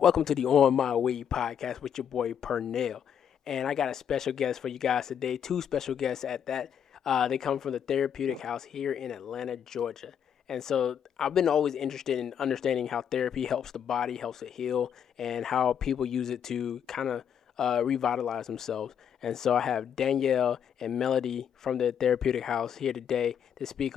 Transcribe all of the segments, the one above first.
Welcome to the On My Way podcast with your boy Pernell. And I got a special guest for you guys today, two special guests at that. Uh, they come from the Therapeutic House here in Atlanta, Georgia. And so I've been always interested in understanding how therapy helps the body, helps it heal, and how people use it to kind of uh, revitalize themselves. And so I have Danielle and Melody from the Therapeutic House here today to speak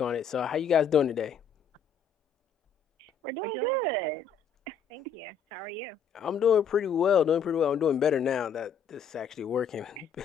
on it. So how you guys doing today? We're doing, We're doing good. Thank you. How are you? I'm doing pretty well. Doing pretty well. I'm doing better now that this is actually working.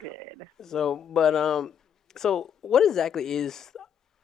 good. So, but um, so what exactly is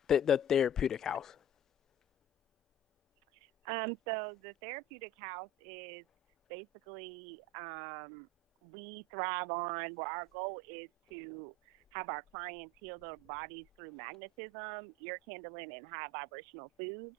the, the therapeutic house? Um, so the therapeutic house is basically um, we thrive on where our goal is to have our clients heal their bodies through magnetism, ear candling, and high vibrational foods.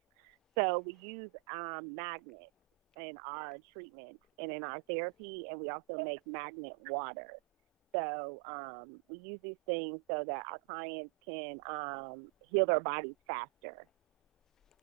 So we use um, magnets in our treatment and in our therapy, and we also make magnet water. So um, we use these things so that our clients can um, heal their bodies faster.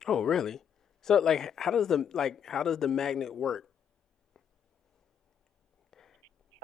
Oh, really? So, like, how does the like how does the magnet work?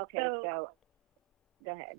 Okay, so, so go ahead.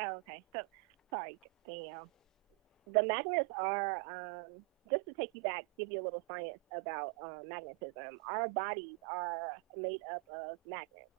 Oh, okay. So, sorry, Danielle. The magnets are um, just to take you back, give you a little science about um, magnetism. Our bodies are made up of magnets.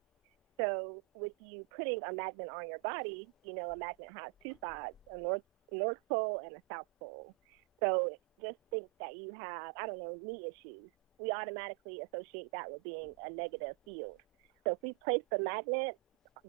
So with you putting a magnet on your body, you know, a magnet has two sides, a north north pole and a south pole. So just think that you have, I don't know, knee issues. We automatically associate that with being a negative field. So if we place the magnet,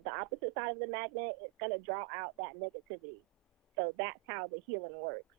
the opposite side of the magnet, it's going to draw out that negativity. So that's how the healing works,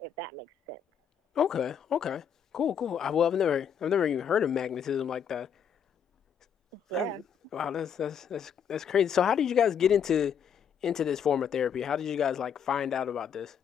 if that makes sense. Okay, okay, cool, cool. I, well, I've never, I've never even heard of magnetism like that. Yeah. Wow, that's that's that's that's crazy. So how did you guys get into into this form of therapy? How did you guys like find out about this?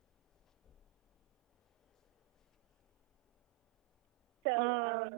So um,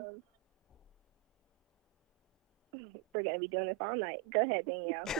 we're gonna be doing this all night. Go ahead, Danielle.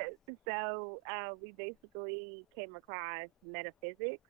so uh, we basically came across metaphysics,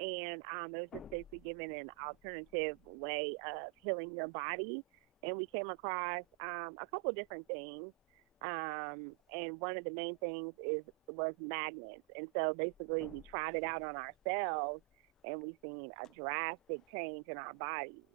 and um, it was just basically giving an alternative way of healing your body and we came across um, a couple different things. Um, and one of the main things is was magnets. And so basically, we tried it out on ourselves, and we've seen a drastic change in our bodies.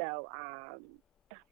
So um,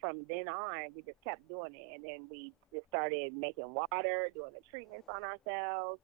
from then on, we just kept doing it, and then we just started making water, doing the treatments on ourselves,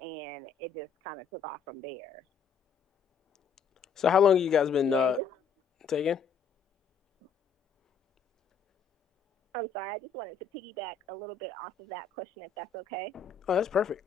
and it just kind of took off from there. So, how long have you guys been uh, taking? I'm sorry, I just wanted to piggyback a little bit off of that question, if that's okay. Oh, that's perfect.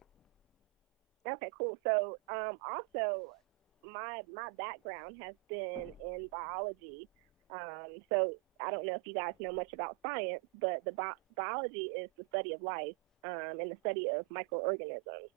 Okay, cool. So, um, also, my my background has been in biology. Um, so I don't know if you guys know much about science, but the bi- biology is the study of life um, and the study of microorganisms.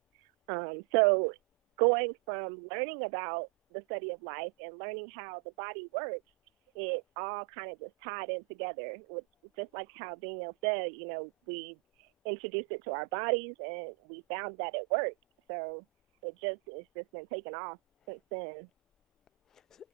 Um, so going from learning about the study of life and learning how the body works it all kind of just tied in together. With, just like how Danielle said, you know, we introduced it to our bodies and we found that it worked. So it just it's just been taken off since then.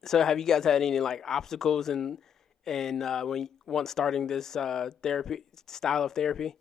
So have you guys had any like obstacles and and uh, when once starting this uh, therapy style of therapy?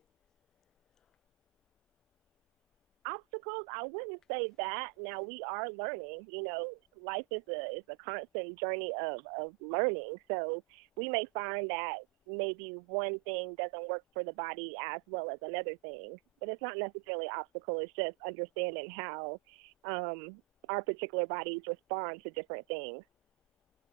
Obstacles, I wouldn't say that. Now we are learning. You know, life is a is a constant journey of of learning. So we may find that maybe one thing doesn't work for the body as well as another thing, but it's not necessarily obstacle. It's just understanding how um, our particular bodies respond to different things.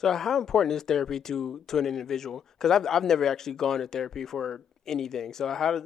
So, how important is therapy to to an individual? Because I've I've never actually gone to therapy for anything. So, how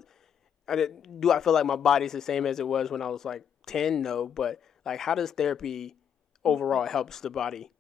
I did, do I feel like my body's the same as it was when I was like ten? No, but like, how does therapy overall helps the body?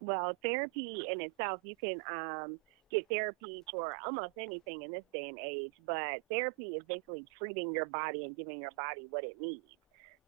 well, therapy in itself, you can um, get therapy for almost anything in this day and age, but therapy is basically treating your body and giving your body what it needs.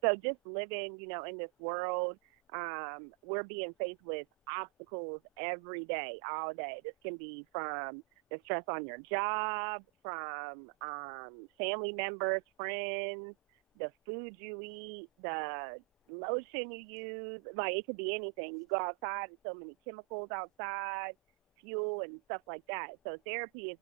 So just living, you know, in this world, um, we're being faced with obstacles every day, all day. This can be from the stress on your job, from um, family members, friends, the food you eat, the lotion you use. Like it could be anything. You go outside, and so many chemicals outside, fuel and stuff like that. So therapy is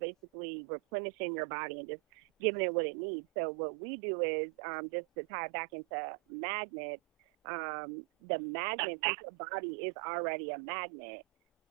basically replenishing your body and just giving it what it needs. So what we do is um, just to tie it back into magnets. Um, the magnet, your body is already a magnet.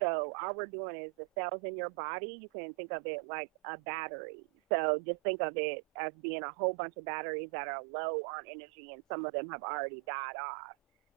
So all we're doing is the cells in your body. You can think of it like a battery. So just think of it as being a whole bunch of batteries that are low on energy, and some of them have already died off.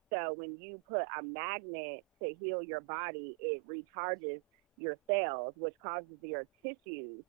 So when you put a magnet to heal your body, it recharges your cells, which causes your tissues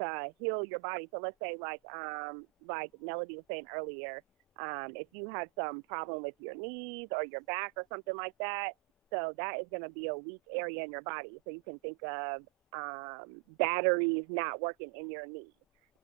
to heal your body. So let's say, like um, like Melody was saying earlier, um, if you have some problem with your knees or your back or something like that, so that is going to be a weak area in your body. So you can think of um, batteries not working in your knee.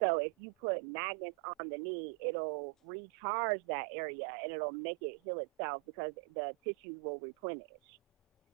So if you put magnets on the knee, it'll recharge that area and it'll make it heal itself because the tissues will replenish.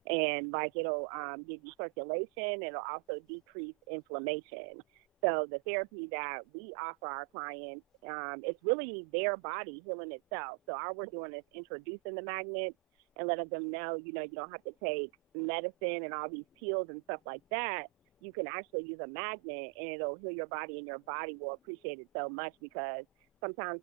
And like it'll um, give you circulation, it'll also decrease inflammation. So the therapy that we offer our clients, um, it's really their body healing itself. So all we're doing is introducing the magnets and letting them know, you know, you don't have to take medicine and all these pills and stuff like that. You can actually use a magnet and it'll heal your body, and your body will appreciate it so much because sometimes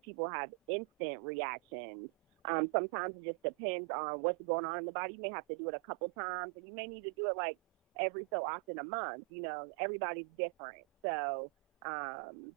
people have instant reactions. Um, sometimes it just depends on what's going on in the body. You may have to do it a couple times, and you may need to do it like every so often a month. You know, everybody's different. So, um,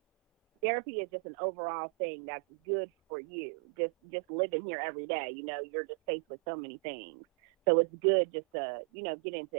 therapy is just an overall thing that's good for you. Just just living here every day, you know, you're just faced with so many things. So it's good just to, you know, get into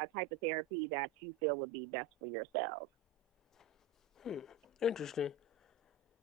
a type of therapy that you feel would be best for yourself. Hmm. Interesting.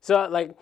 So like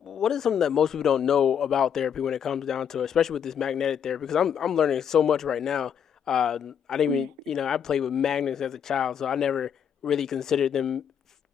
what is something that most people don't know about therapy when it comes down to it, especially with this magnetic therapy? Because I'm I'm learning so much right now. Uh, I didn't even, you know, I played with magnets as a child, so I never really considered them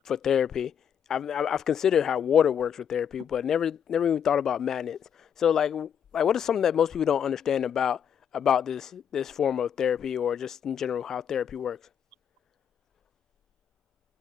for therapy. I've I've considered how water works for therapy, but never never even thought about magnets. So like like what is something that most people don't understand about about this this form of therapy or just in general how therapy works?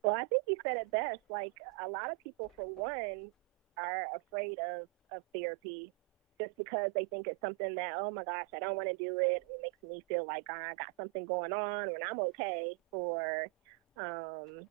Well, I think you said it best. Like a lot of people, for one, are afraid of of therapy just because they think it's something that oh my gosh, I don't want to do it. It makes me feel like I got something going on when I'm okay. Or um,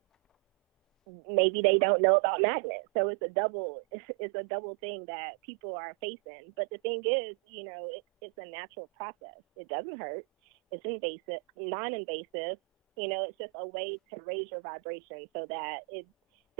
maybe they don't know about magnets. So it's a double it's a double thing that people are facing. But the thing is, you know, it, it's a natural process. It doesn't hurt. It's invasive, non-invasive. You know, it's just a way to raise your vibration so that it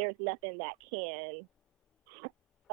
there's nothing that can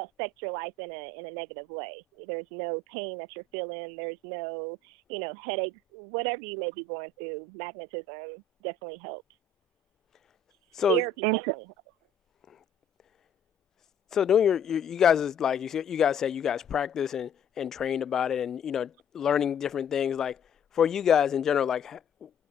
affect your life in a in a negative way. There's no pain that you're feeling. There's no, you know, headaches, whatever you may be going through. Magnetism definitely helps. So, so doing your, your, you guys is like you you guys said you guys practice and and trained about it and you know learning different things like for you guys in general like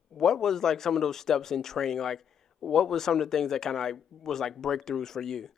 what was like some of those steps in training like what was some of the things that kind of like, was like breakthroughs for you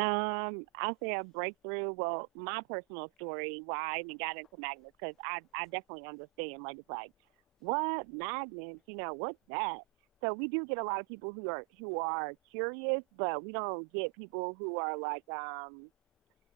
um, I'll say a breakthrough. Well, my personal story, why I even got into magnets, because I I definitely understand. Like it's like, what magnets? You know, what's that? So we do get a lot of people who are who are curious, but we don't get people who are like um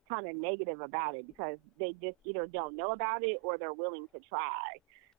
kind of negative about it because they just either don't know about it or they're willing to try.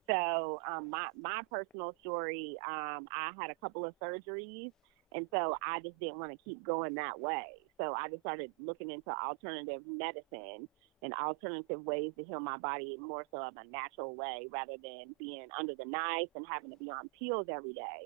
So um, my my personal story, um, I had a couple of surgeries, and so I just didn't want to keep going that way. So I just started looking into alternative medicine and alternative ways to heal my body more so of a natural way rather than being under the knife and having to be on pills every day.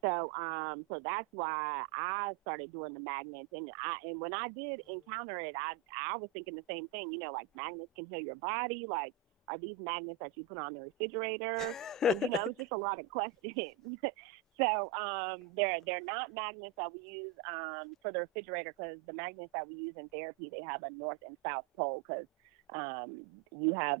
So, um, so that's why I started doing the magnets, and I and when I did encounter it, I I was thinking the same thing. You know, like magnets can heal your body. Like, are these magnets that you put on the refrigerator? you know, it's just a lot of questions. so, um, they're they're not magnets that we use um, for the refrigerator because the magnets that we use in therapy they have a north and south pole because um, you have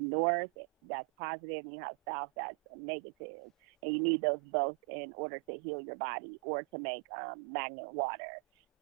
north that's positive and you have south that's negative and you need those both in order to heal your body or to make um, magnet water.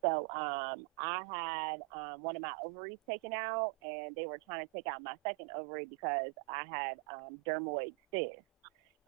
So um, I had um, one of my ovaries taken out, and they were trying to take out my second ovary because I had dermoid cysts.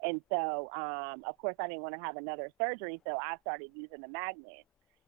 And so, um, of course, I didn't want to have another surgery, so I started using the magnet.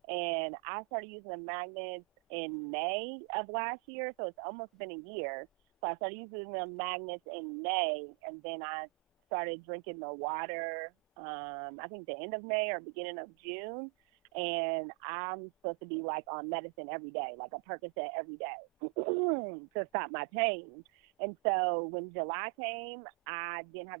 and I started using the magnets in May of last year, so it's almost been a year. So I started using the magnets in May, and then I started drinking the water. Um, I think the end of May or beginning of June, and I'm supposed to be like on medicine every day, like a Percocet every day to stop my pain. And so when July came, I didn't have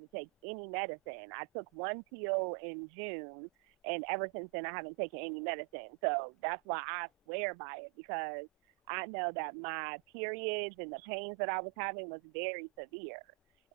to take any medicine. I took one pill in June, and ever since then, I haven't taken any medicine. So that's why I swear by it because I know that my periods and the pains that I was having was very severe.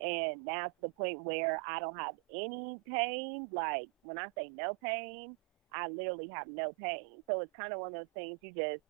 And now to the point where I don't have any pain. Like when I say no pain, I literally have no pain. So it's kind of one of those things you just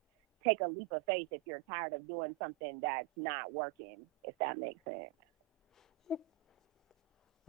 take a leap of faith if you're tired of doing something that's not working, if that makes sense.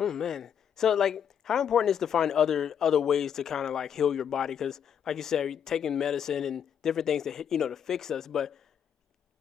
Oh man. So like how important is to find other other ways to kind of like heal your body cuz like you said taking medicine and different things to you know to fix us but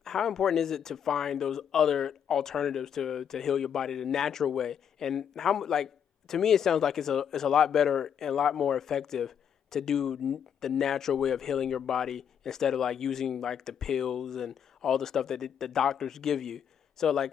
how important is it to find those other alternatives to to heal your body the natural way and how like to me it sounds like it's a it's a lot better and a lot more effective to do the natural way of healing your body instead of like using like the pills and all the stuff that the doctors give you. So like,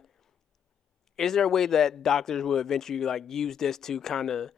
is there a way that doctors will eventually like use this to kind of,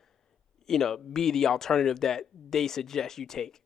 you know, be the alternative that they suggest you take?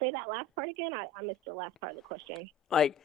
Say that last part again. I, I missed the last part of the question. Like,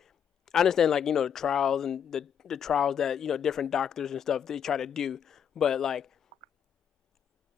I understand like you know the trials and the the trials that you know different doctors and stuff they try to do, but like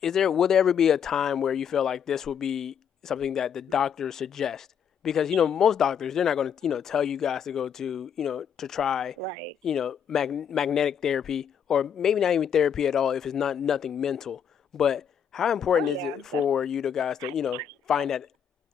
is there will there ever be a time where you feel like this will be something that the doctors suggest? Because you know most doctors they're not going to you know tell you guys to go to you know to try right. you know mag- magnetic therapy or maybe not even therapy at all if it's not nothing mental. But how important oh, yeah. is it for you to guys to you know find that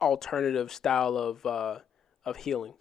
alternative style of uh, of healing?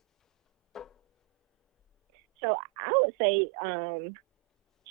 So I would say um,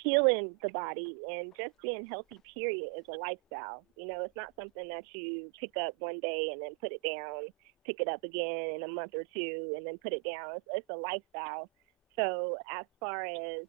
healing the body and just being healthy period is a lifestyle you know it's not something that you pick up one day and then put it down pick it up again in a month or two and then put it down it's, it's a lifestyle so as far as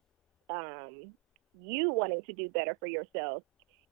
um, you wanting to do better for yourself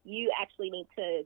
you actually need to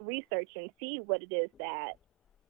research and see what it is that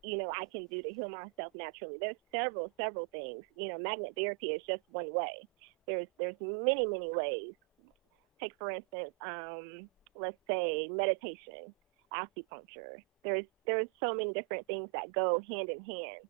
you know I can do to heal myself naturally. There's several several things. You know, magnet therapy is just one way. There's there's many many ways take for instance, um, let's say meditation, acupuncture. There's there's so many different things that go hand in hand.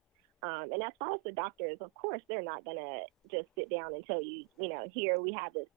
Um, and as far as the doctors, of course, they're not gonna just sit down and tell you, you know, here we have this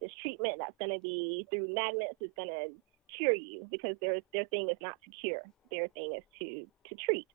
this treatment that's gonna be through magnets is gonna cure you because their their thing is not to cure, their thing is to to treat.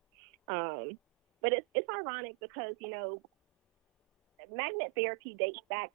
Um, but it's it's ironic because you know magnet therapy dates back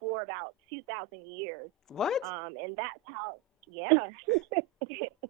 for about 2,000 years. What? Um, and that's how, yeah,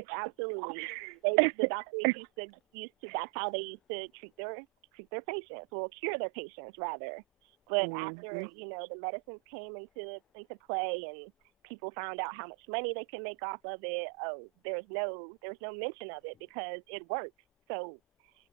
It's absolutely. They, the doctors used to used to that's how they used to treat their treat their patients, well, cure their patients rather. But mm-hmm. after you know the medicines came into into play and people found out how much money they can make off of it, oh, there's no there's no mention of it because it works. So,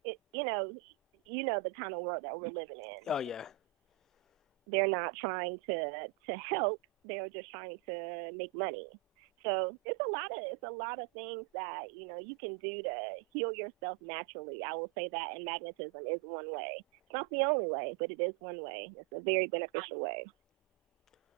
it you know you know the kind of world that we're living in. Oh yeah they're not trying to to help they're just trying to make money. So it's a lot of it's a lot of things that you know you can do to heal yourself naturally. I will say that and magnetism is one way. It's not the only way but it is one way. It's a very beneficial way.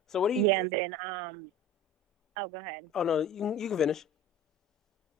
So what do you yeah and then um oh go ahead. Oh no you, you can finish.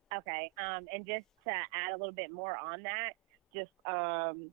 Okay um and just to add a little bit more on that just um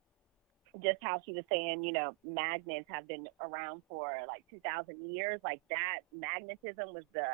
just how she was saying, you know, magnets have been around for like 2,000 years. Like that magnetism was the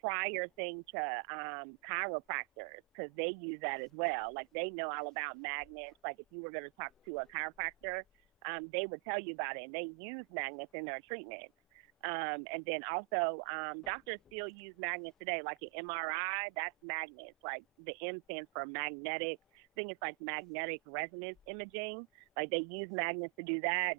prior thing to um, chiropractors because they use that as well. Like they know all about magnets. Like if you were going to talk to a chiropractor, um, they would tell you about it, and they use magnets in their treatments. Um, and then also, um, doctors still use magnets today, like an MRI. That's magnets. Like the M stands for magnetic. I think it's like magnetic resonance imaging. Like they use magnets to do that.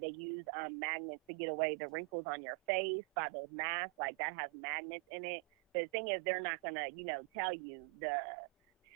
They use um, magnets to get away the wrinkles on your face by those masks. Like that has magnets in it. But the thing is, they're not gonna, you know, tell you the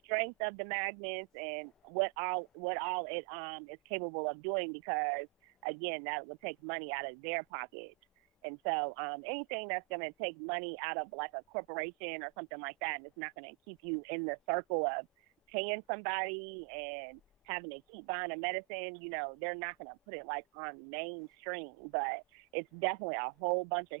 strength of the magnets and what all what all it um is capable of doing because again, that would take money out of their pockets. And so um, anything that's going to take money out of like a corporation or something like that, and it's not going to keep you in the circle of paying somebody and having to keep buying a medicine, you know, they're not going to put it like on mainstream. But it's definitely a whole bunch of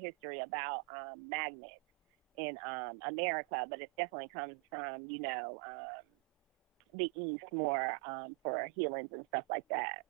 history about um, magnets in um, America, but it definitely comes from, you know, um, the East more um, for healings and stuff like that.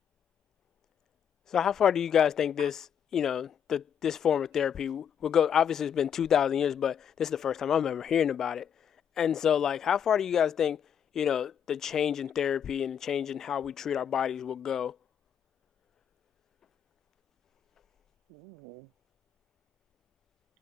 So, how far do you guys think this, you know, the this form of therapy will go? Obviously, it's been two thousand years, but this is the first time I'm ever hearing about it. And so, like, how far do you guys think, you know, the change in therapy and the change in how we treat our bodies will go?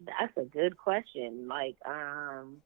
That's a good question. Like, um,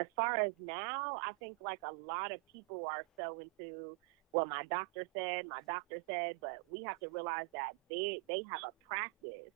as far as now, I think like a lot of people are so into what my doctor said, my doctor said, but we have to realize that they they have a practice.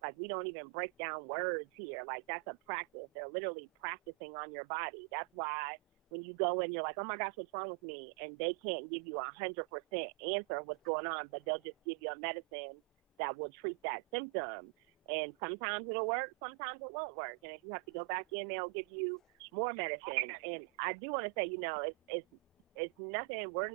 Like we don't even break down words here. Like that's a practice. They're literally practicing on your body. That's why when you go in, you're like, oh my gosh, what's wrong with me? And they can't give you a hundred percent answer of what's going on, but they'll just give you a medicine that will treat that symptom. And sometimes it'll work, sometimes it won't work. And if you have to go back in, they'll give you more medicine. And I do want to say, you know, it's it's it's nothing. We're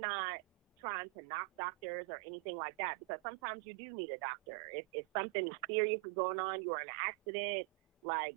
not trying to knock doctors or anything like that because sometimes you do need a doctor. If if something serious is going on, you're in an accident, like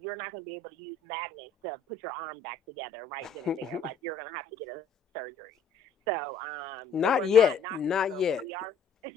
you're not going to be able to use magnets to put your arm back together right then and there. like you're going to have to get a surgery. So um, not yet, not, not yet. We are,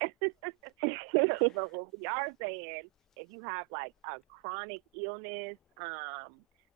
but what we are saying, if you have like a chronic illness, um,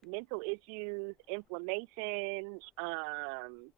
mental issues, inflammation, um,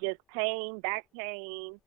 just pain, back pain,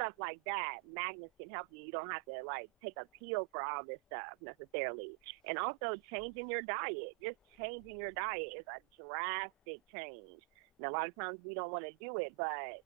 stuff like that, magnets can help you. You don't have to like take a pill for all this stuff necessarily. And also changing your diet. Just changing your diet is a drastic change. And a lot of times we don't want to do it, but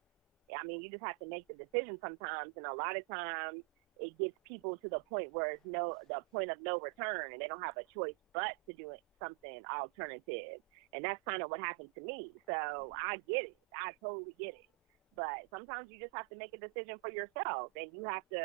I mean, you just have to make the decision sometimes. And a lot of times it gets people to the point where it's no the point of no return and they don't have a choice but to do something alternative and that's kind of what happened to me so i get it i totally get it but sometimes you just have to make a decision for yourself and you have to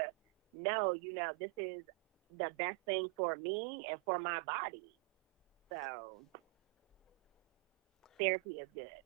know you know this is the best thing for me and for my body so therapy is good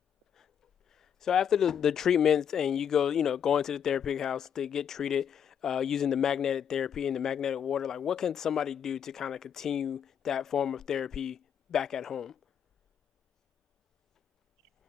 so after the, the treatments and you go you know going to the therapy house to get treated uh, using the magnetic therapy and the magnetic water? Like, what can somebody do to kind of continue that form of therapy back at home?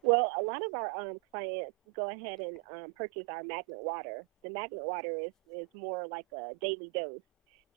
Well, a lot of our um, clients go ahead and um, purchase our magnet water. The magnet water is, is more like a daily dose.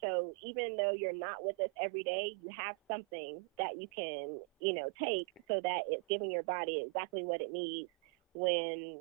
So even though you're not with us every day, you have something that you can, you know, take so that it's giving your body exactly what it needs when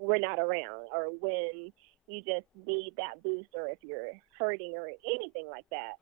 we're not around or when you just need that boost or if you're hurting or anything like that.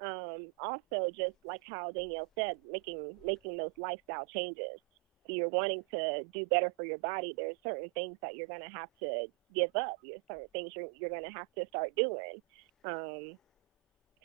Um, also, just like how Danielle said, making making those lifestyle changes. You're wanting to do better for your body, there's certain things that you're going to have to give up. There's certain things you're, you're going to have to start doing. Um,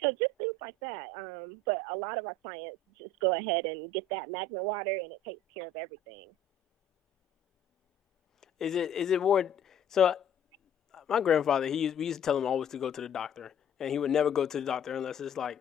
so just things like that. Um, but a lot of our clients just go ahead and get that magnet water, and it takes care of everything. Is it is it more so? my grandfather, he used, we used to tell him always to go to the doctor, and he would never go to the doctor unless it's like,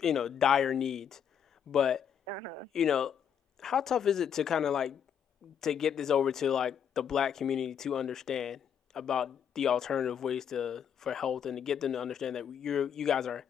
you know, dire needs. But uh-huh. you know, how tough is it to kind of like to get this over to like the black community to understand about the alternative ways to for health and to get them to understand that you you guys are,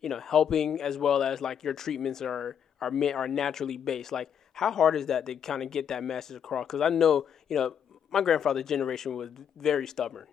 you know, helping as well as like your treatments are are meant are naturally based. Like, how hard is that to kind of get that message across? Because I know, you know, my grandfather's generation was very stubborn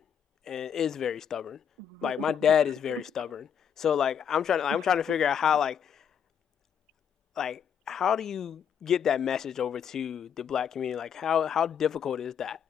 and is very stubborn. Mm-hmm. Like my dad is very stubborn. So like I'm trying to I'm trying to figure out how like like how do you get that message over to the black community? Like how how difficult is that?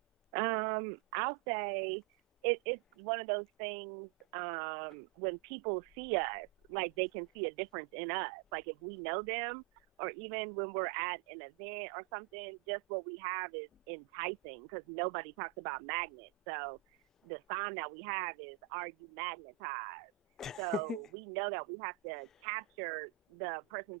Um, I'll say it, it's one of those things um, when people see us, like they can see a difference in us. Like if we know them, or even when we're at an event or something, just what we have is enticing because nobody talks about magnets. So the sign that we have is, Are you magnetized? So we know that we have to capture the person's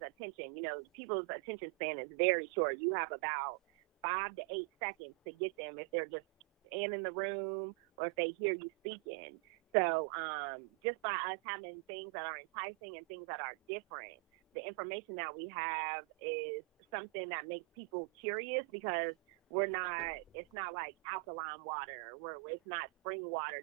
attention. You know, people's attention span is very short. You have about five to eight seconds to get them if they're just and in the room, or if they hear you speaking. So um, just by us having things that are enticing and things that are different, the information that we have is something that makes people curious because we're not it's not like alkaline water where it's not spring water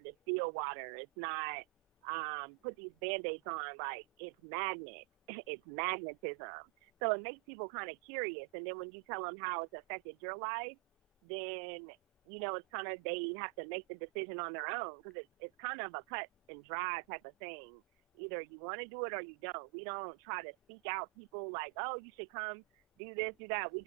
distilled water it's not um, put these band-aids on like it's magnet it's magnetism. So it makes people kind of curious. And then when you tell them how it's affected your life then you know it's kind of they have to make the decision on their own because it's, it's kind of a cut and dry type of thing. Either you want to do it or you don't. We don't try to seek out people like oh you should come do this, do that. We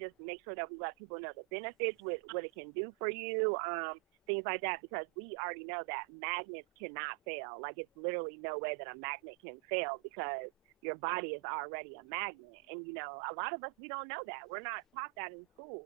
just make sure that we let people know the benefits, with what it can do for you, um, things like that, because we already know that magnets cannot fail. Like it's literally no way that a magnet can fail because your body is already a magnet. And you know, a lot of us we don't know that. We're not taught that in school.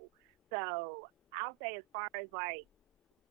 So I'll say as far as like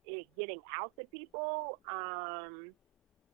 it getting out to people, um,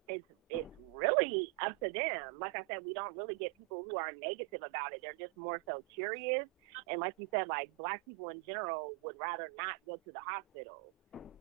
it's it's really up to them. Like I said, we don't really get people who are negative about it. They're just more so curious. And like you said, like black people in general would rather not go to the hospital.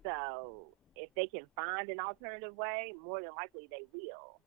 So if they can find an alternative way, more than likely they will.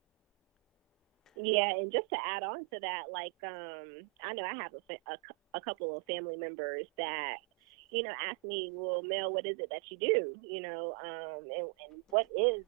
Yeah, and just to add on to that, like um, I know I have a, a, a couple of family members that you know ask me, well, Mel, what is it that you do? You know, um, and, and what is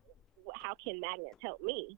how can magnets help me?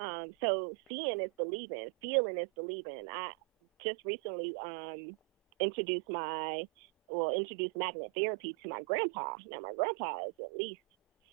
Um, so seeing is believing, feeling is believing. I just recently um, introduced my well introduce magnet therapy to my grandpa. Now my grandpa is at least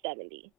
seventy.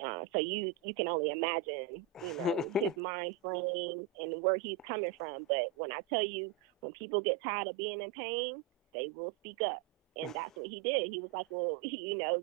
Uh, so you you can only imagine, you know, his mind frame and where he's coming from. But when I tell you, when people get tired of being in pain, they will speak up, and that's what he did. He was like, well, you know,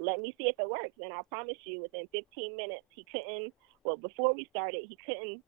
let me see if it works. And I promise you, within 15 minutes, he couldn't. Well, before we started, he couldn't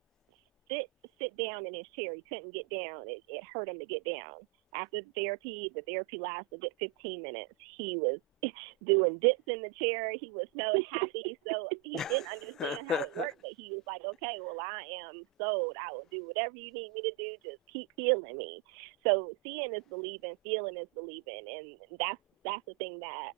sit sit down in his chair. He couldn't get down. It, it hurt him to get down. After the therapy, the therapy lasted 15 minutes. He was doing dips in the chair. He was so happy. so he didn't understand how it worked, but he was like, "Okay, well, I am sold. I will do whatever you need me to do. Just keep healing me." So seeing is believing, feeling is believing, and that's that's the thing that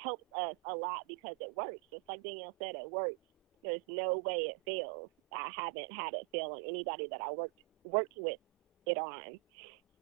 helps us a lot because it works. Just like Danielle said, it works. There's no way it fails. I haven't had it fail on anybody that I worked worked with it on.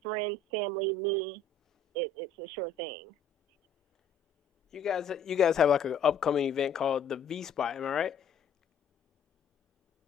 Friends, family, me, it, it's a sure thing. You guys, you guys have like an upcoming event called the V Spot. Am I right?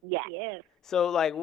Yeah. Yeah. So like,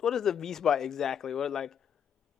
what is the V Spot exactly? What like,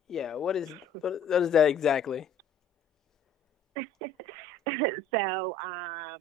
yeah, what is what, what is that exactly? so, um,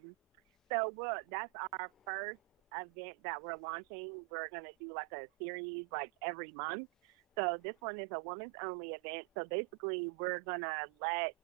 so we'll, that's our first event that we're launching. We're going to do like a series like every month. So this one is a women's only event. So basically, we're going to let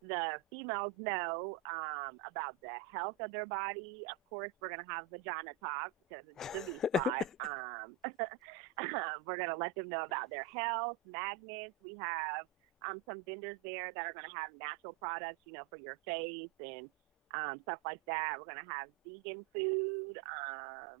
the females know um, about the health of their body. Of course, we're going to have vagina talk because it's the spot. um, we're going to let them know about their health, magnets. We have um, some vendors there that are going to have natural products, you know, for your face and um, stuff like that. We're to have vegan food. Um,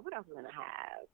what else are we to have?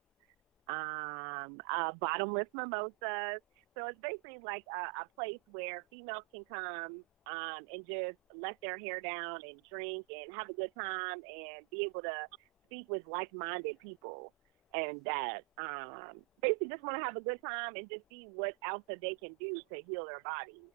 Um, uh, bottomless mimosas. So it's basically like a, a place where females can come um, and just let their hair down and drink and have a good time and be able to speak with like-minded people and that um, basically just want to have a good time and just see what else that they can do to heal their bodies.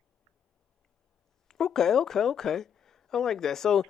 Okay, okay, okay. I like that. So,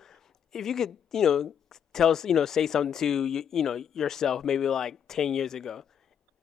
if you could, you know, tell us, you know, say something to you, you know, yourself, maybe like ten years ago,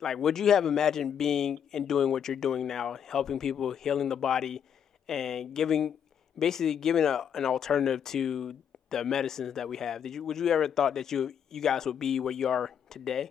like, would you have imagined being and doing what you're doing now, helping people, healing the body, and giving, basically giving a, an alternative to the medicines that we have? Did you, would you ever thought that you, you guys would be where you are today?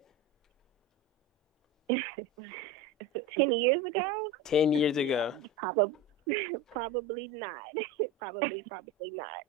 Ten years ago. Ten years ago. Probably, probably not. probably, probably not.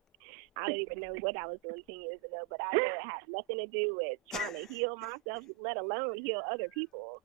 I don't even know what I was doing ten years ago, but I know it had nothing to do with trying to heal myself, let alone heal other people.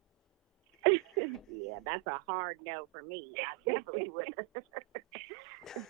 yeah, that's a hard no for me. I definitely would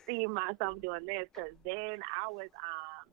see myself doing this because then I was um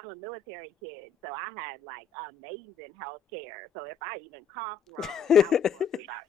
I'm a military kid, so I had like amazing health care. So if I even cough wrong, I was about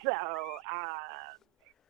So uh,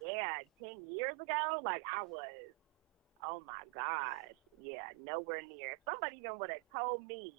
yeah, ten years ago, like I was oh my gosh, yeah, nowhere near. If somebody even would have told me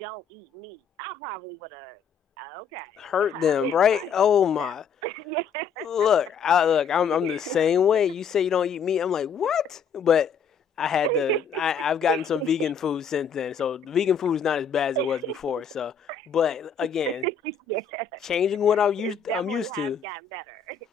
don't eat meat, I probably would have. Oh, okay. Hurt them, right? Oh my. yeah. Look, I look. I'm I'm the same way. You say you don't eat meat. I'm like what? But I had to. I, I've gotten some vegan food since then, so vegan food is not as bad as it was before. So, but again, yeah. changing what I'm used I'm used to. gotten better.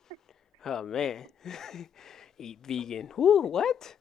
Oh man, eat vegan. Whoo, what?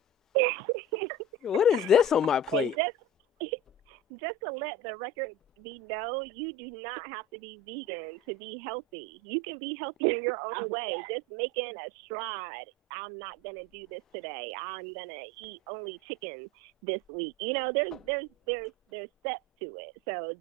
What is this on my plate? just, just to let the record be known, you do not have to be vegan to be healthy. You can be healthy in your own way. Just making a stride. I'm not gonna do this today. I'm gonna eat only chicken this week. You know, there's there's there's there's steps to it. So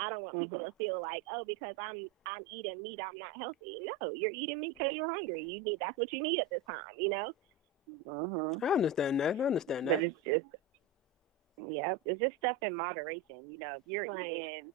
I don't want people to feel like, oh, because I'm I'm eating meat, I'm not healthy. No, you're eating meat because you're hungry. You need that's what you need at this time. You know. mm-hmm. I understand that. I understand that. But that. it's just, yeah, it's just stuff in moderation. You know, if you're Right. eating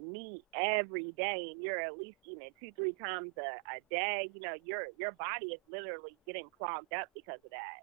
meat every day and you're at least eating it two, three times a, a day, you know, your your body is literally getting clogged up because of that.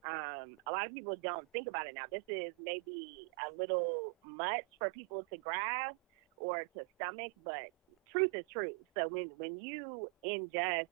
Um, a lot of people don't think about it now. This is maybe a little much for people to grasp or to stomach, but truth is truth. So when when you ingest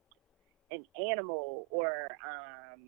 an animal or um,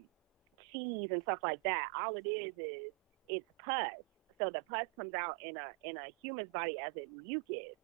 cheese and stuff like that, all it is is it's pus. So the pus comes out in a in a human's body as a mucus.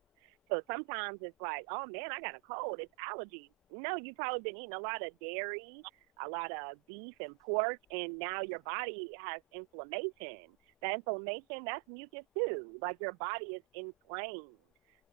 So sometimes it's like, oh man, I got a cold. It's allergies. No, you've probably been eating a lot of dairy, a lot of beef and pork, and now your body has inflammation. That inflammation, that's mucus too. Like your body is inflamed.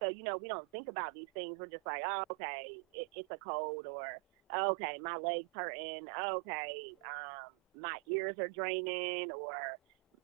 So you know, we don't think about these things. We're just like, oh, okay, it, it's a cold, or oh, okay, my legs hurting. Oh, okay, um, my ears are draining, or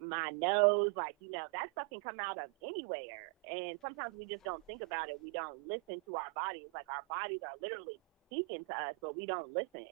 my nose. Like you know, that stuff can come out of anywhere. And sometimes we just don't think about it. We don't listen to our bodies. Like our bodies are literally speaking to us, but we don't listen.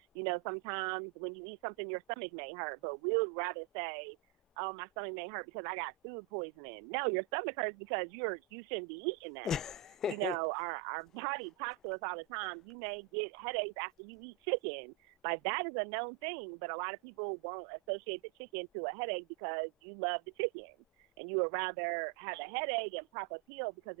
You know, sometimes when you eat something, your stomach may hurt, but we would rather say, "Oh, my stomach may hurt because I got food poisoning." No, your stomach hurts because you're you shouldn't be eating that you know, our our body talks to us all the time. You may get headaches after you eat chicken. Like that is a known thing, but a lot of people won't associate the chicken to a headache because you love the chicken. And you would rather have a headache and pop a pill because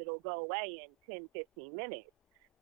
it'll go away in 10, 15 minutes.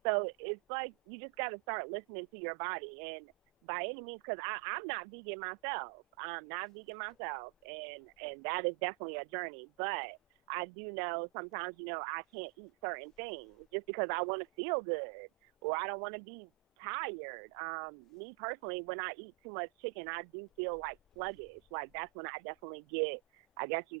So it's like you just got to start listening to your body. And by any means, because I'm not vegan myself, I'm not vegan myself, and and that is definitely a journey. But I do know sometimes, you know, I can't eat certain things just because I want to feel good or I don't want to be tired. Um, me personally, when I eat too much chicken, I do feel like sluggish. Like that's when I definitely get, I guess you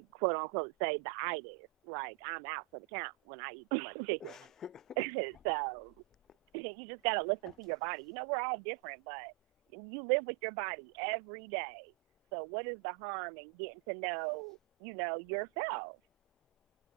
quote unquote say the itis. Like I'm out for the count when I eat too much chicken. so you just got to listen to your body. You know, we're all different, but you live with your body every day. So what is the harm in getting to know, you know, yourself?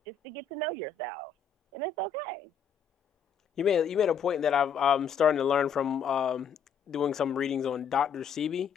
Just to get to know yourself. And it's okay. You made you made a point that I've, I'm starting to learn from um, doing some readings on Dr. Sebi,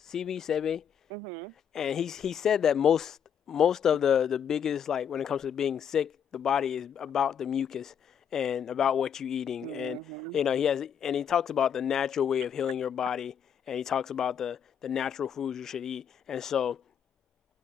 Sebi Sebe, Mhm. and he he said that most most of the the biggest like when it comes to being sick, the body is about the mucus and about what you're eating, and Mhm. you know he has and he talks about the natural way of healing your body, and he talks about the the natural foods you should eat, and so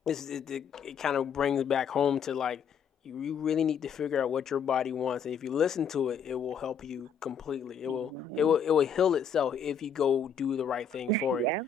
this it, it, it kind of brings back home to like you, really need to figure out what your body wants and if you listen to it it will help you completely it will it will it will heal itself if you go do the right thing for it Yeah.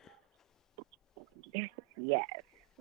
Yes.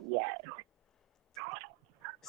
Yes.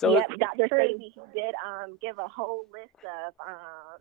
So yep, Dr. Sebi did um, give a whole list of um,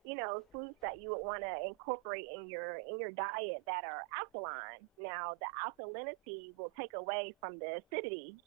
you know foods that you would want to incorporate in your in your diet that are alkaline. Now, the alkalinity will take away from the acidity.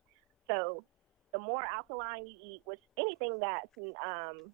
So, the more alkaline you eat, which anything that's um,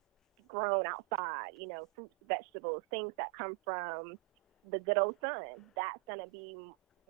grown outside, you know, fruits, vegetables, things that come from the good old sun, that's going to be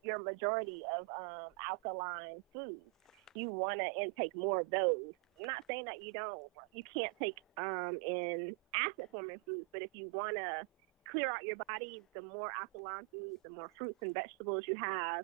your majority of um, alkaline foods you want to intake more of those. I'm not saying that you don't, you can't take um, in acid forming foods, but if you want to clear out your body, the more alkaline foods, the more fruits and vegetables you have,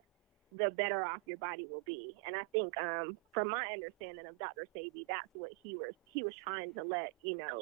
the better off your body will be. And I think, um, from my understanding of Dr. Sebi, that's what he was he was trying to let you know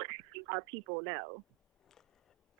our people know.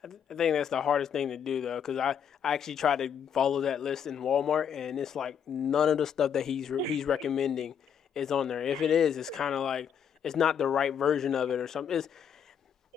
I think that's the hardest thing to do though, because I, I actually tried to follow that list in Walmart, and it's like none of the stuff that he's he's recommending is on there. If it is, it's kind of like it's not the right version of it or something. It's,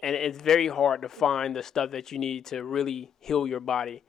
and it's very hard to find the stuff that you need to really heal your body.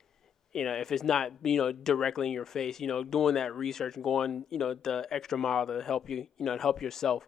You know, if it's not you know directly in your face, you know, doing that research and going you know the extra mile to help you, you know, help yourself.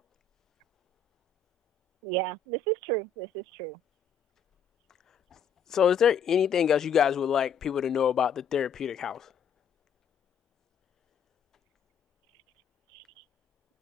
Yeah, this is true. This is true. So, is there anything else you guys would like people to know about the therapeutic house?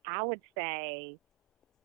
I would say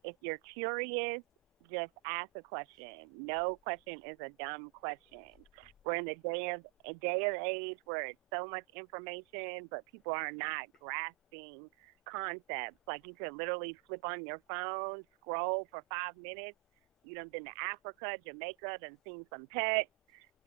if you're curious, just ask a question. No question is a dumb question. We're in the day of a day of age where it's so much information, but people are not grasping concepts. Like you could literally flip on your phone, scroll for five minutes, you done been to Africa, Jamaica, done seen some pets.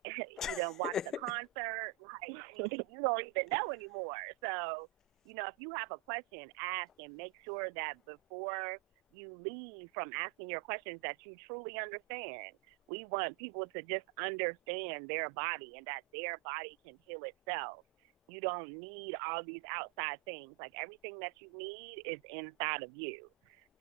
you done watched a concert. Like you don't even know anymore. So, you know, if you have a question, ask and make sure that before you leave from asking your questions that you truly understand. We want people to just understand their body and that their body can heal itself. You don't need all these outside things. Like everything that you need is inside of you.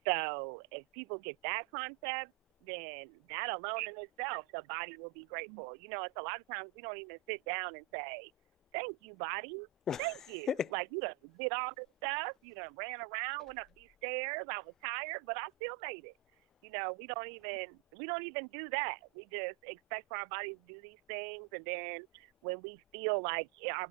So if people get that concept, then that alone in itself, the body will be grateful. You know, it's a lot of times we don't even sit down and say, Thank you, body. Thank you. like you done did all this stuff. You done ran around, went up these stairs. I was tired, but I still made it. You know, we don't even we don't even do that. We just expect for our bodies to do these things, and then when we feel like our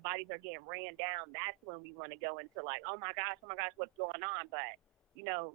bodies are getting ran down, that's when we want to go into like, oh my gosh, oh my gosh, what's going on? But you know,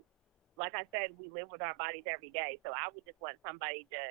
like I said, we live with our bodies every day. So I would just want somebody to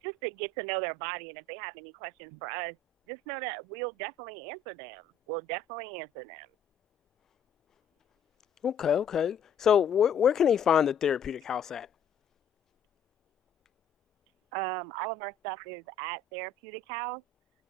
just to get to know their body and if they have any questions for us, just know that we'll definitely answer them. We'll definitely answer them. Okay, okay. So where where can they find the therapeutic house at? Um, all of our stuff is at Therapeutic House.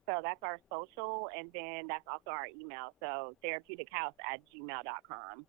So that's our social, and then that's also our email. So therapeutichouse at gmail.com.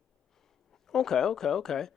Okay, okay, okay.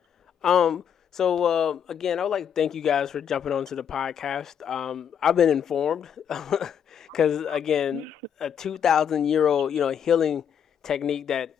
Um, so uh, again, I would like to thank you guys for jumping onto the podcast. Um, I've been informed because again, a two thousand year old you know healing technique that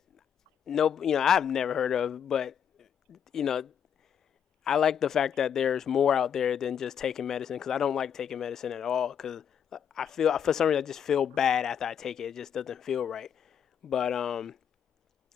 no you know I've never heard of, but you know I like the fact that there's more out there than just taking medicine because I don't like taking medicine at all because I feel for some reason I just feel bad after I take it. It just doesn't feel right. But um,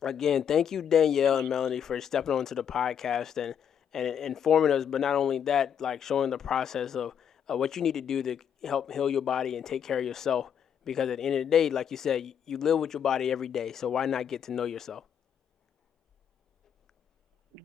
again, thank you, Danielle and Melanie, for stepping onto the podcast and, and informing us. But not only that, like showing the process of uh, what you need to do to help heal your body and take care of yourself. Because at the end of the day, like you said, you, you live with your body every day. So why not get to know yourself?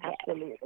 Absolutely.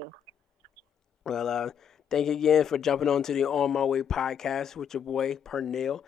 Well, uh, thank you again for jumping onto the On My Way podcast with your boy Pernell.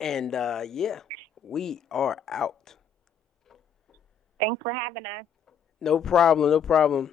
And uh, yeah, we are out. Thanks for having us. No problem. No problem.